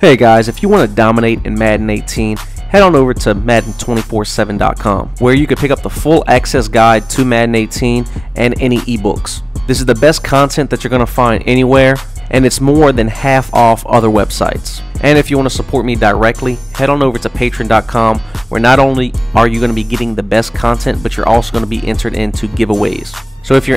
Hey guys, if you want to dominate in Madden 18, head on over to Madden247.com where you can pick up the full access guide to Madden 18 and any ebooks. This is the best content that you're going to find anywhere and it's more than half off other websites. And if you want to support me directly, head on over to patreon.com where not only are you going to be getting the best content, but you're also going to be entered into giveaways. So if you're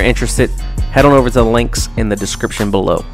interested, head on over to the links in the description below.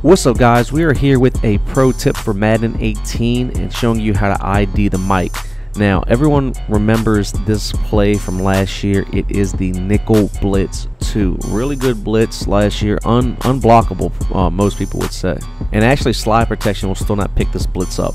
What's up guys, we are here with a pro tip for Madden 18 and showing you how to ID the Mike. Now everyone remembers this play from last year, it is the Nickel Blitz 2. Really good blitz last year, Un unblockable uh, most people would say. And actually slide protection will still not pick this blitz up.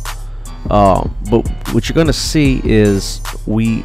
Uh, but what you're going to see is we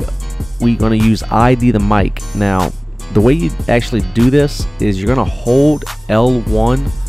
we're going to use ID the Mike. Now the way you actually do this is you're going to hold L1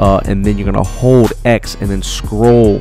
uh, and then you're to hold X and then scroll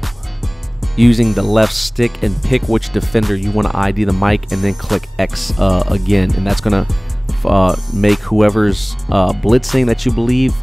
using the left stick and pick which defender you want to ID the Mike and then click X uh, again. And that's to uh, make whoever's uh, blitzing that you believe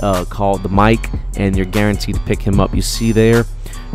uh, called the Mike and you're guaranteed to pick him up. You see there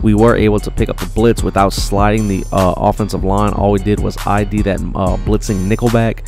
we were able to pick up the blitz without sliding the uh, offensive line. All we did was ID that blitzing nickelback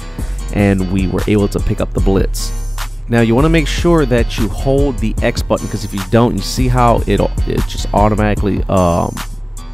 and we were able to pick up the blitz now you want to make sure that you hold the X button because if you don't, you see how it it just automatically um,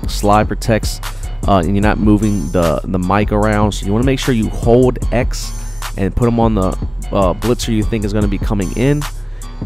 slide protects uh, and you're not moving the the Mike around. So you want to make sure you hold X and put them on the uh, blitzer you think is going to be coming in,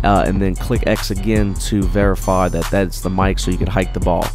uh, and then click X again to verify that that's the Mike so you can hike the ball.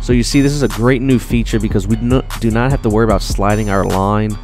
So you see this is a great new feature because we do not have to worry about sliding our line.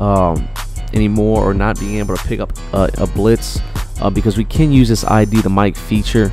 Um, anymore or not being able to pick up uh, a blitz uh, because we can use this ID the Mike feature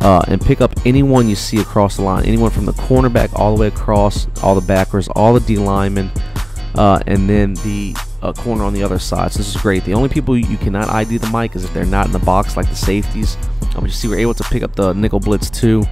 uh, and pick up anyone you see across the line anyone from the cornerback all the way across all the backers all the D linemen uh, and then the uh, corner on the other side. So this is great. The only people you cannot ID the Mike is if they're not in the box like the safeties. Um, you see we're able to pick up the nickel blitz too.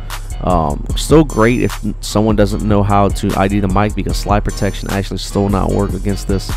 Um, still great if someone doesn't know how to ID the Mike because slide protection actually still not work against this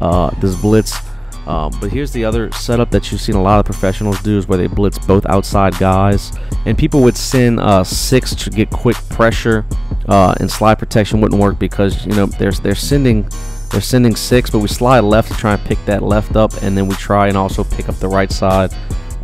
uh, this blitz. Um, but here's the other setup that you've seen a lot of professionals do is where they blitz both outside guys. And people would send uh, six to get quick pressure, uh, and slide protection wouldn't work because you know they're they're sending they're sending six, but we slide left to try and pick that left up, and then we try and also pick up the right side.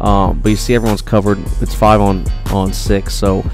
Um, but you see everyone's covered. It's five on on six, so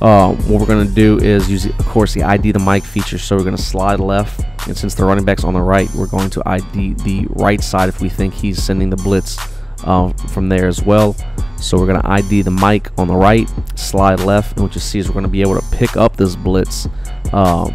uh, what we're going to do is use, of course, the ID the Mike feature. So we're going to slide left, and since the running back's on the right, we're going to ID the right side if we think he's sending the blitz uh, from there as well. So we're going to ID the Mike on the right, slide left, and what you see is we're going to be able to pick up this blitz uh,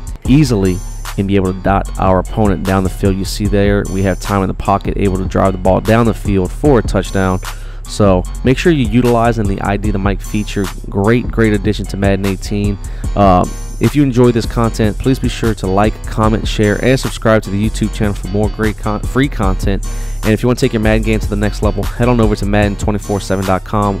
easily and be able to dot our opponent down the field. You see there, we have time in the pocket, able to drive the ball down the field for a touchdown. So make sure you utilize in the ID the Mike feature. Great, great addition to Madden 18. Um, if you enjoy this content, please be sure to like, comment, share, and subscribe to the YouTube channel for more great con free content. And if you want to take your Madden game to the next level, head on over to Madden247.com.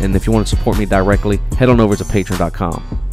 And if you want to support me directly, head on over to Patreon.com.